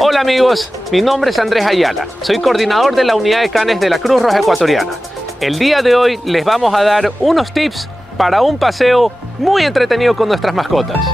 Hola amigos, mi nombre es Andrés Ayala, soy coordinador de la unidad de canes de la Cruz Roja Ecuatoriana. El día de hoy les vamos a dar unos tips para un paseo muy entretenido con nuestras mascotas.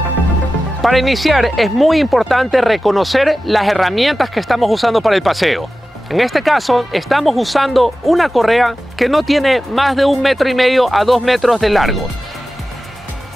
Para iniciar es muy importante reconocer las herramientas que estamos usando para el paseo. En este caso estamos usando una correa que no tiene más de un metro y medio a dos metros de largo.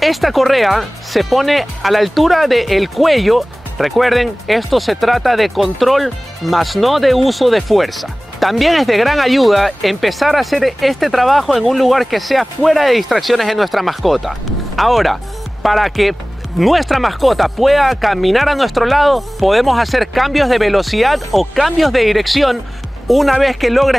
Esta correa se pone a la altura del cuello. Recuerden, esto se trata de control más no de uso de fuerza. También es de gran ayuda empezar a hacer este trabajo en un lugar que sea fuera de distracciones de nuestra mascota. Ahora, para que nuestra mascota pueda caminar a nuestro lado, podemos hacer cambios de velocidad o cambios de dirección. Una vez que logra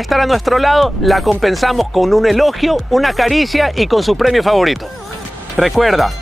estar a nuestro lado, la compensamos con un elogio, una caricia y con su premio favorito. Recuerda,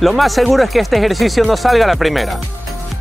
lo más seguro es que este ejercicio no salga a la primera,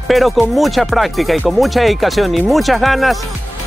pero con mucha práctica y con mucha dedicación y muchas ganas,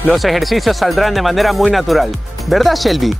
los ejercicios saldrán de manera muy natural. ¿Verdad, Shelby?